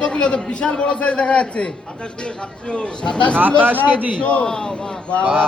কত কিলো তো বিশাল বড় সাইজ দেখা যাচ্ছে। সাতাশ কিলো সাতশো সাতাশ কিলো 27 কেজি।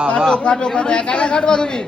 কাটো কাটো কাটো। একা একা কাটবা তুমি?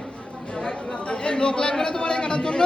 লোক লাগবে না তোমার এই কাটার জন্য?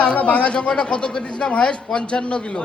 আমরা বাঘা চকরটা কত কেটেছিলাম? হায়েস্ট পঞ্চান্ন কিলো।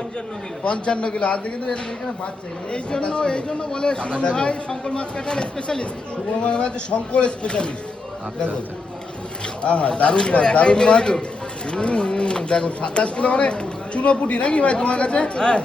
পঞ্চান্ন কিলো। আজকে কিন্তু এই জন্য এই জন্য বলে ভাই শঙ্কর মাছ কাটার স্পেশালিস্ট শঙ্কর স্পেশালিস্ট আচ্ছা। দেখো। আহা দারুণ মাছ দারুণ মাছ। দেখো সাতাশ কিলো মানে চুনোপুটি নাকি ভাই তোমার কাছে? হ্যাঁ।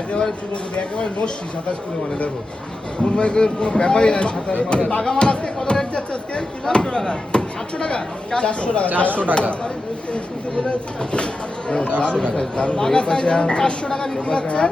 একেবারে চুনোপুটি একেবারে নস্যি সাতাশ কিলো মানে দেখো। কোন ভাই কোনো ব্যাপারই নাই সাতাশ বাঘা আজকে কত রেট যাচ্ছে আজকে? সাতশো টাকা। সাতশো টাকা? চারশো টাকা চারশো টাকা। চারশো টাকা বিক্রি হচ্ছে।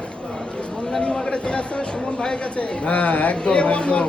হ্যাঁ একদম একদম।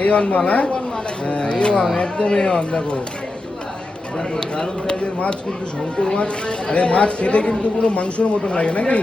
এই হ্যাঁ? A1 মাল হ্যাঁ এই একদম দেখো দেখো। দারুণ সাইজের মাছ কিন্তু শঙ্কর মাছ আর এই মাছ খেতে কিন্তু পুরো মাংসের মতন লাগে নাকি?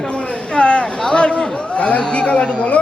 হ্যাঁ, কালার কি? কালার বলো?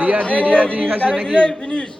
রিয়াজি রিয়াজি খাসি নাকি? ফিনিশ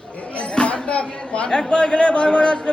পান্ডা পান্ডা একবার গেলে বারবার আসবে।